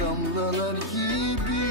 damlalar gibi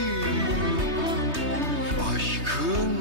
Aşkın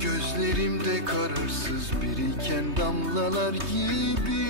gözlerimde kararsız. Biriken damlalar gibi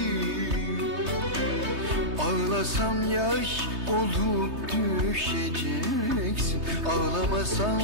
Ağlasam yaş olup düşeceksin. Ağlamasam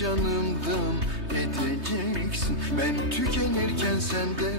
canımdan edeceksin. Ben tükenirken sen de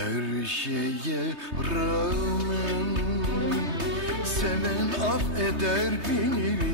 Her şeye rağmen Seven affeder biliyorum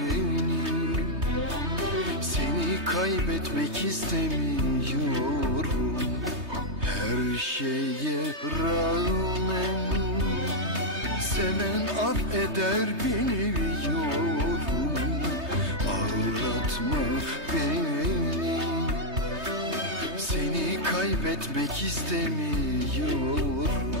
kaybetmek istemiyorum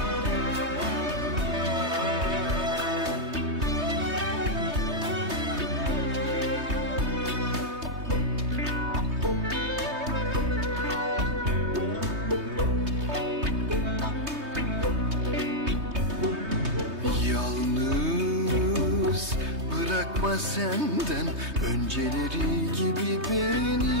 bırakma senden önceleri gibi beni.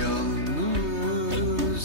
Yalnız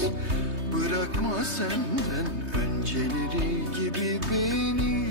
bırakma senden önceleri gibi beni.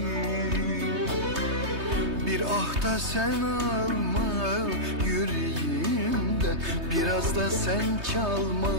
Bir ah da sen alma yüreğimden Biraz da sen çalma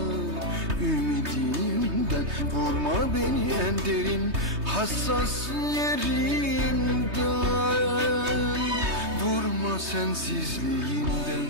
ümidimden. Vurma beni en derin hassas yerimden sensizliğinden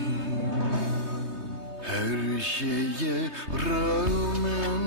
Her şeye rağmen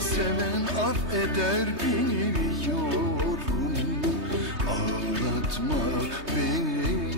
Seven affeder beni biliyorum Ağlatma beni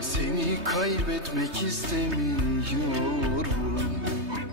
Seni kaybetmek istemiyorum.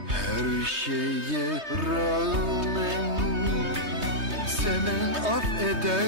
Her şeye rağmen Seven affeder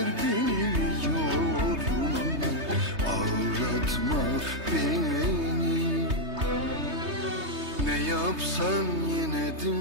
yapsan yine de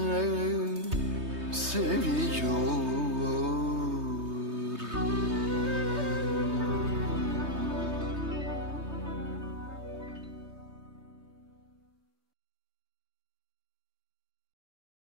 seviyorum